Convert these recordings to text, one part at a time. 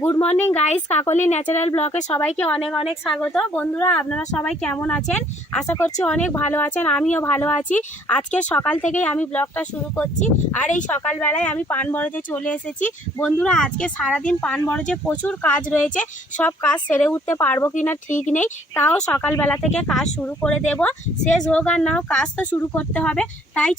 Good morning guys Kakoli natural ব্লকে সবাইকে অনেক অনেক স্বাগত। বন্ধুরা, আপনারা সবাই কেমন আছেন? আশা করছি অনেক ভালো আছেন, আমিও ভালো আছি। আজকে সকাল থেকেই আমি ব্লগটা শুরু করছি আর এই সকালবেলায় আমি পান বরজে চলে এসেছি। বন্ধুরা, আজকে সারাদিন পান বরজে প্রচুর কাজ রয়েছে। সব কাজ সেরে উঠতে পারব কি না ঠিক নেই। তাও সকালবেলা থেকে কাজ শুরু করে দেব। শেষ হোক আর না হোক, কাজ তো শুরু করতে হবে। তাই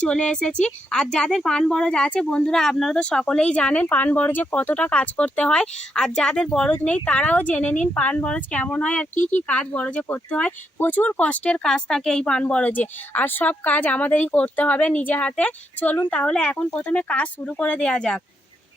চলে এসেছি। আর যাদের পান বরজ আছে, বন্ধুরা, আপনারা তো সকলেই জানেন পান বরজে কতটা কাজ করতে হয়। আর যাদের বরজ নেই, তারাও জেনে নিন পান বরজ কেমন হয় আর কি কি কাজ বরজে করতে হয়। প্রচুর কষ্টের কাজ থাকে এই পান বরজে। আর সব কাজ আমাদেরই করতে হবে নিজে হাতে। চলুন তাহলে এখন প্রথমে কাজ শুরু করে দেওয়া যাক।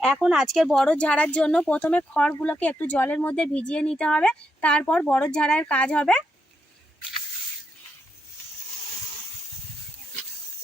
এখন আজকের বরজ ঝাড়ার জন্য প্রথমে খড়গুলোকে একটু জলের মধ্যে ভিজিয়ে নিতে হবে। তারপর বরজ ঝাড়ার কাজ হবে।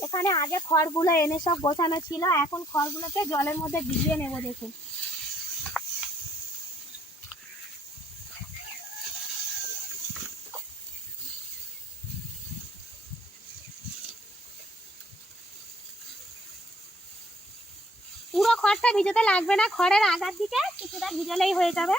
এখানে আগে খড়গুলো এনে সব গোছানো ছিল। এখন খড়গুলোকে জলের মধ্যে ভিজিয়ে নেব দেখুন। পুরো খড়টা ভিজাতে লাগবে না খড়ের আগার দিকে কিছুটা ভিজালেই হয়ে যাবে।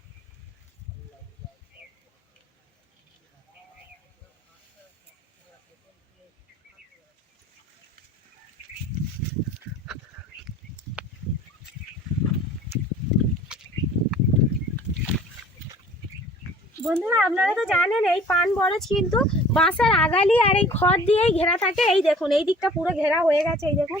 বন্ধুরা, আপনারা তো জানেন, এই পান বরজ কিন্তু বাঁশের আগালি আর এই খড় দিয়েই ঘেরা থাকে। এই দেখুন, এই দিকটা পুরো ঘেরা হয়ে গেছে, এই দেখুন।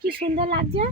কি সুন্দর লাগছে।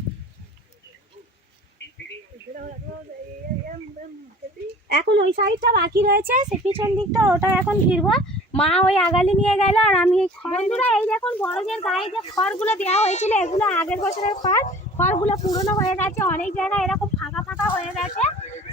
এখন ওই সাইডটা বাকি রয়েছে, সে পিছন দিকটা, ওটা এখন ঘিরবো। মা ওই আগালি নিয়ে গেল, আর আমি বন্ধুরা, এই দেখুন, বরজের গায়ে যে খড়গুলো দেওয়া হয়েছিল, এগুলো আগের বছরের খড়। খড়গুলো পুরনো হয়ে গেছে, অনেক জায়গায় এরকম ফাঁকা ফাঁকা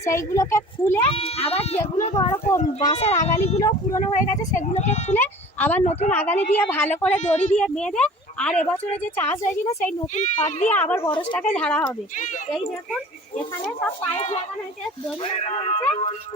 সেইগুলোকে খুলে আবার যেগুলো বড় কম- বাঁশের আগালিগুলো পুরনো হয়ে গেছে, সেগুলোকে খুলে আবার নতুন আগালি দিয়ে ভালো করে দড়ি দিয়ে বেঁধে আর এবছরে যে চাষ হয়েছিল, সেই নতুন খড় দিয়ে আবার বরসটাকে ঝাড়া হবে। এই দেখুন, এখানে সব পাইপ লাগানো হয়েছে, দড়ি লাগানো হয়েছে।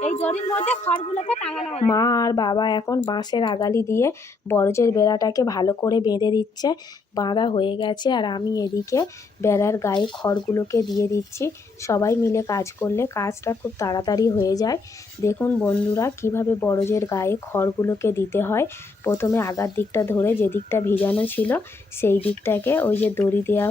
এই দড়ির মধ্যে খড়গুলোকে টাঙানো হবে মা আর বাবা এখন বাঁশের আগালি দিয়ে বরজের বেড়াটাকে ভালো করে বেঁধে দিচ্ছে। বাঁধা হয়ে গেছে আর আমি এদিকে বেড়ার গায়ে খড়গুলোকে দিয়ে দিচ্ছি। সবাই মিলে কাজ করলে কাজটা খুব তাড়াতাড়ি হয়ে যায়। দেখুন বন্ধুরা, কীভাবে বড়জের গায়ে খড়গুলোকে দিতে হয়। প্রথমে আগার দিকটা ধরে যে দিকটা ভিজানো ছিল, সেই দিকটাকে ওই যে দড়ি দেওয়া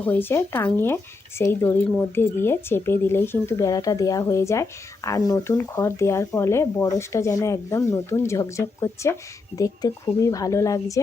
হয়েছে টাঙিয়ে, সেই দড়ির মধ্যে দিয়ে চেপে দিলেই কিন্তু বেড়াটা দেওয়া হয়ে যায়। আর নতুন খড় দেওয়ার ফলে বরজটা যেন একদম নতুন ঝকঝক করছে। দেখতে খুবই ভালো লাগছে।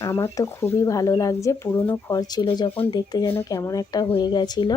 আমার তো খুবই ভালো লাগছে। পুরনো খড় ছিল যখন, দেখতে যেন কেমন একটা হয়ে গেছিল।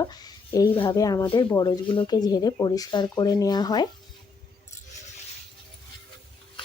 এইভাবে আমাদের বরজগুলোকে ঝেড়ে পরিষ্কার করে নেওয়া হয়।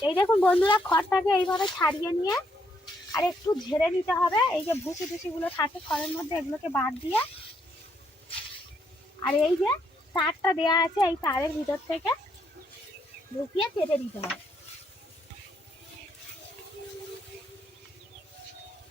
এই দেখুন বন্ধুরা, খড়টাকে এইভাবে ছাড়িয়ে নিয়ে, আর একটু ঝেড়ে নিতে হবে। এই যে ভুসি টুসিগুলো থাকে খড়ের মধ্যে, এগুলোকে বাদ দিয়ে। আর এই যে তারটা দেওয়া আছে এই তারের ভিতর থেকে ঢুকিয়ে কেটে দিতে হবে।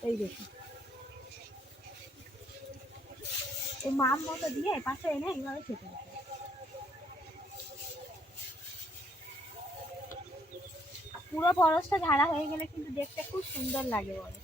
এই দেখুন এই মাপ মতো দিয়ে পাশে এনে এইভাবে খেতে হবে। পুরো বরজটা ঝাড়া হয়ে গেলে কিন্তু দেখতে খুব সুন্দর লাগে বরজ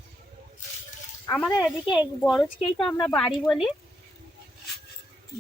আমাদের এদিকে বরজকেই তো আমরা বাড়ি বলি।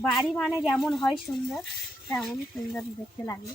বাড়ি মানে যেমন হয় সুন্দর, তেমনই সুন্দর দেখতে লাগে।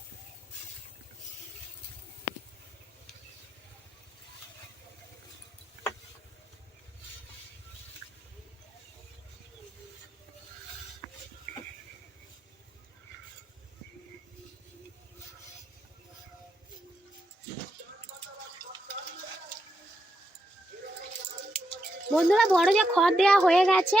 বন্ধুরা, বড় যে খড় দেওয়া হয়ে গেছে,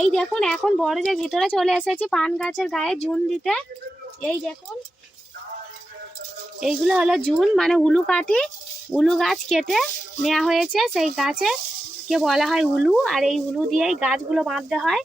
এই দেখুন, এখন বড় যে ভিতরে চলে এসেছি পান গাছের গায়ে জুন দিতে। এই দেখুন, এইগুলো হলো জুন মানে উলু কাঠি। উলু গাছ কেটে নেওয়া হয়েছে, সেই গাছে কে বলা হয় উলু, আর এই উলু দিয়েই গাছগুলো বাঁধতে হয়।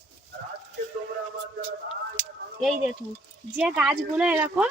এই দেখুন, যে গাছগুলো এরকম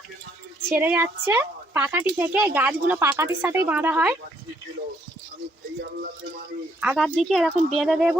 ছেড়ে যাচ্ছে, পাকাটি থেকে গাছগুলো পাকাটির সাথেই বাঁধা হয়। আগার দিকে এরকম বেঁধে দেব।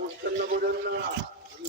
বুঝতেন না বোঝেন না?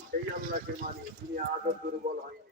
সেই আল্লাহকে মানি তিনি আজও দুর্বল হয়নি।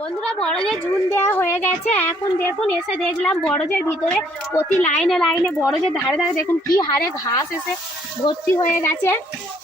বন্ধুরা বড়দের ঝুল দেওয়া হয়ে গেছে, এখন দেখুন এসে দেখলাম বড়দের ভিতরে প্রতি লাইনে লাইনে বড়দের ধারে ধারে দেখুন কি হারে ঘাস এসে ভর্তি হয়ে গেছে।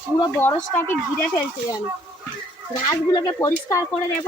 পুরো বরসটাকে ঘিরে ফেলছে যেন। ঘাসগুলোকে পরিষ্কার করে দেব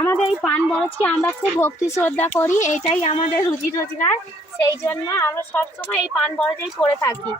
আমাদের এই পান বরজকে আমরা খুব ভক্তি শ্রদ্ধা করি, এটাই আমাদের রুজি রোজগার। সেই জন্য আমরা সবসময় এই পান বরজেই করে থাকি।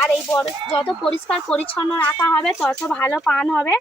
আর এই বরজ যত পরিষ্কার পরিচ্ছন্ন রাখা হবে, তত ভালো পান হবে।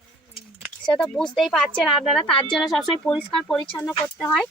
সে তো বুঝতেই পারছেন আপনারা, তার জন্য সবসময় পরিষ্কার পরিচ্ছন্ন করতে হয়।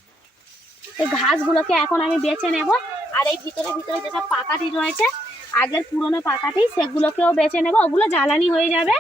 এই ঘাসগুলোকে এখন আমি বেছে নেব, আর এই ভিতরে ভিতরে যেসব পাকাটি রয়েছে, আগের পুরনো পাকাটি, সেগুলোকেও বেছে নেব, ওগুলো জ্বালানি হয়ে যাবে।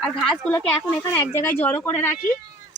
আর ঘাসগুলোকে এখন এখানে এক জায়গায় জড়ো করে রাখি।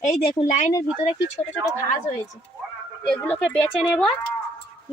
এই দেখুন, লাইনের ভিতরে কি ছোট ছোট ঘাস হয়েছে। এগুলোকে বেছে নেব।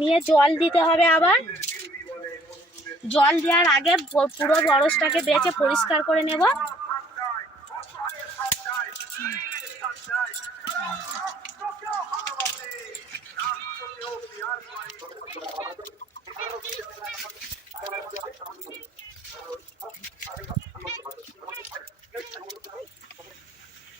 নিয়ে জল দিতে হবে আবার। জল দেওয়ার আগে পুরো বরসটাকে বেছে পরিষ্কার করে নেব।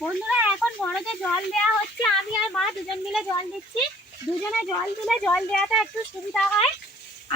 বন্ধুরা, এখন বড়দের জল দেওয়া হচ্ছে। আমি আর মা দুজন মিলে জল দিচ্ছি। দুজনে জল দিলে জল দেওয়াটা একটু সুবিধা হয়।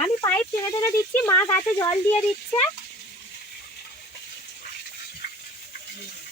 আমি পাইপ টেনে টেনে দিচ্ছি, মা গাছে জল দিয়ে দিচ্ছে। Mm-hmm.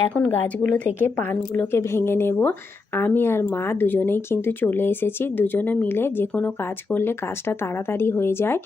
এখন গাছগুলো থেকে পানগুলোকে ভেঙে নেব। আমি আর মা দুজনেই কিন্তু চলে এসেছি। দুজনে মিলে যে কোনো কাজ করলে কাজটা তাড়াতাড়ি হয়ে যায়।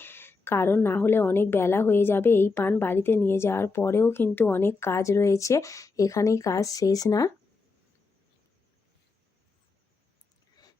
কারণ না হলে অনেক বেলা হয়ে যাবে এই পান বাড়িতে নিয়ে যাওয়ার পরেও কিন্তু অনেক কাজ রয়েছে। এখানেই কাজ শেষ না।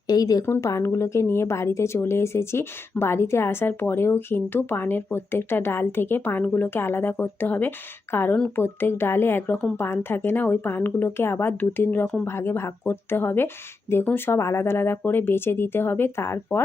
এই দেখুন, পানগুলোকে নিয়ে বাড়িতে চলে এসেছি। বাড়িতে আসার পরেও কিন্তু পানের প্রত্যেকটা ডাল থেকে পানগুলোকে আলাদা করতে হবে। কারণ প্রত্যেক ডালে একরকম পান থাকে না, ওই পানগুলোকে আবার দু তিন রকম ভাগে ভাগ করতে হবে। দেখুন, সব আলাদা আলাদা করে বেছে দিতে হবে। তারপর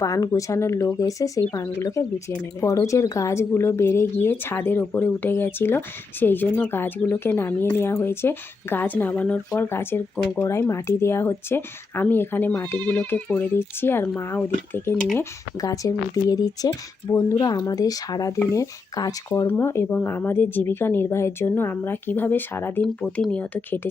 পান গোছানোর লোক এসে সেই পানগুলোকে গুছিয়ে নেবে। বরজের গাছগুলো বেড়ে গিয়ে ছাদের ওপরে উঠে গেছিল। সেই জন্য গাছগুলোকে নামিয়ে নেওয়া হয়েছে। গাছ নামানোর পর গাছের গোড়ায় মাটি দেওয়া হচ্ছে। আমি এখানে মাটিগুলোকে করে দিচ্ছি আর মা ওদিক থেকে নিয়ে গাছে দিয়ে দিচ্ছে। বন্ধুরা, আমাদের সারা দিনের কাজকর্ম এবং আমাদের জীবিকা নির্বাহের জন্য আমরা কীভাবে সারাদিন প্রতিনিয়ত খেটে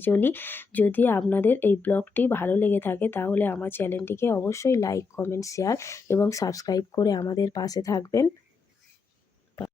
চলি, যদি আপনাদের এই ব্লগটি ভালো লেগে থাকে তাহলে আমার চ্যানেলটিকে অবশ্যই লাইক, কমেন্ট, শেয়ার এবং সাবস্ক্রাইব করে আমাদের পাশে থাকবেন।